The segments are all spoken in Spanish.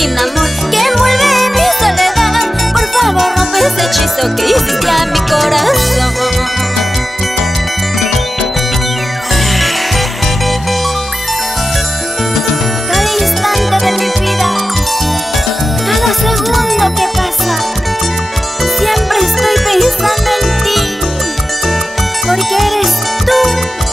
Que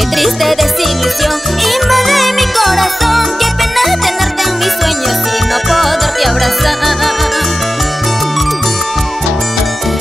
triste desilusión. Invade mi corazón. Qué pena tenerte en mis sueños y no poderte abrazar.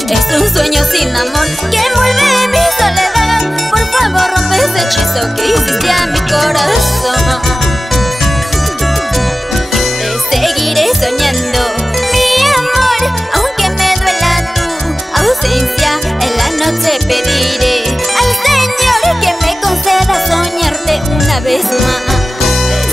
Es un sueño sin amor que envuelve mi soledad. Por favor rompe ese hechizo que hiciste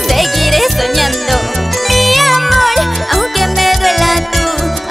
Seguiré soñando. Mi amor Aunque me duela tu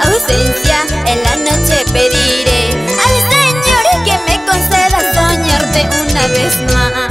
ausencia En la noche pediré al Señor Que me conceda soñarte una vez más.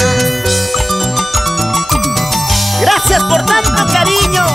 Gracias por tanto cariño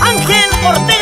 Ángel Ortega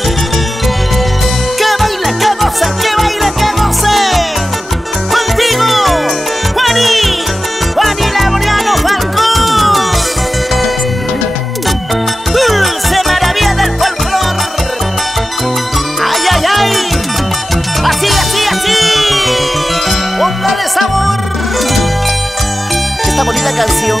bonita canción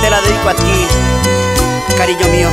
te la dedico a ti, cariño mío,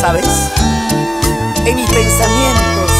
¿sabes? En mis pensamientos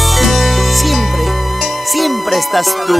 siempre, siempre estás tú.